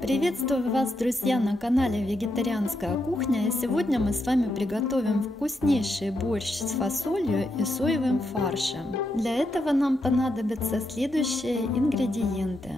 Приветствую вас, друзья, на канале Вегетарианская кухня. И сегодня мы с вами приготовим вкуснейший борщ с фасолью и соевым фаршем. Для этого нам понадобятся следующие ингредиенты.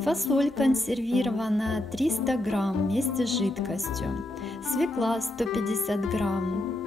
Фасоль консервированная 300 грамм вместе с жидкостью. Свекла 150 грамм.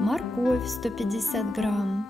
Морковь 150 грамм.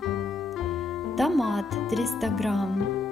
Томат 300 грамм.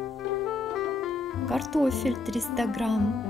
Картофель 300 грамм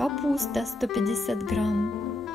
капуста 150 грамм,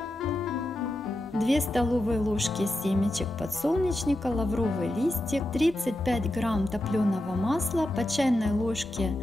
2 столовые ложки семечек подсолнечника, лавровый листик, 35 грамм топленого масла, по чайной ложке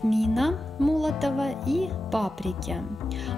тмина молотого и паприки.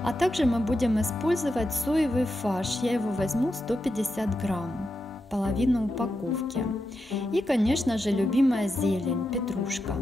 А также мы будем использовать соевый фарш. Я его возьму 150 грамм, половину упаковки. И, конечно же, любимая зелень, петрушка.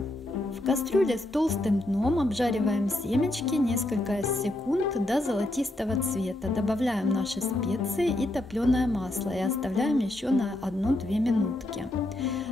В кастрюле с толстым дном обжариваем семечки несколько секунд до золотистого цвета. Добавляем наши специи и топленое масло и оставляем еще на 1-2 минутки.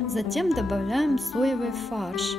Затем добавляем соевый фарш.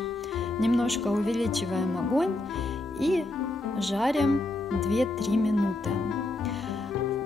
Немножко увеличиваем огонь и жарим 2-3 минуты.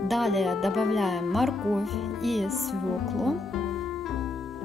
Далее добавляем морковь и свеклу,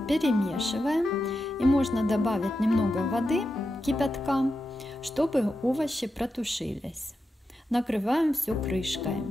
перемешиваем и можно добавить немного воды кипятка, чтобы овощи протушились. Накрываем все крышкой.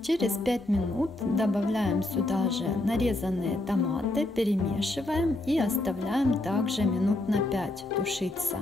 Через 5 минут добавляем сюда же нарезанные томаты, перемешиваем и оставляем также минут на 5 тушиться.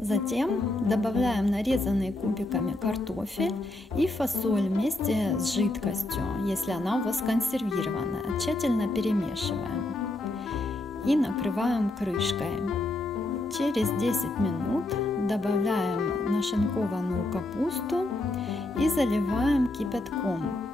Затем добавляем нарезанный кубиками картофель и фасоль вместе с жидкостью, если она у вас консервированная. Тщательно перемешиваем и накрываем крышкой. Через 10 минут добавляем нашинкованную капусту и заливаем кипятком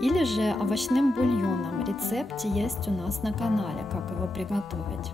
или же овощным бульоном. Рецепт есть у нас на канале, как его приготовить.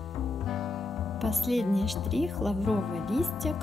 Последний штрих лавровый листик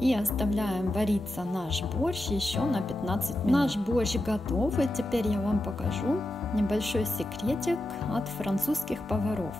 и оставляем вариться наш борщ еще на 15 минут. Наш борщ готов и теперь я вам покажу небольшой секретик от французских поваров.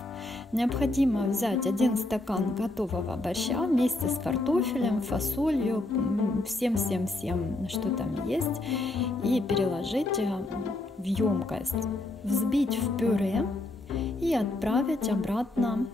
Необходимо взять один стакан готового борща вместе с картофелем, фасолью, всем-всем-всем, что там есть, и переложить э, в емкость, взбить в пюре и отправить обратно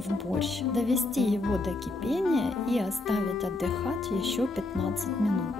в борщ, довести его до кипения и оставить отдыхать еще 15 минут.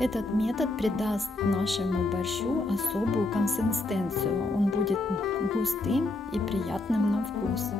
Этот метод придаст нашему борщу особую консистенцию. Он будет густым и приятным на вкус.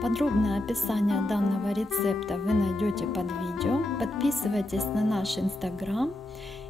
Подробное описание данного рецепта вы найдете под видео. Подписывайтесь на наш инстаграм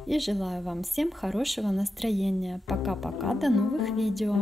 и желаю вам всем хорошего настроения. Пока-пока, до новых видео!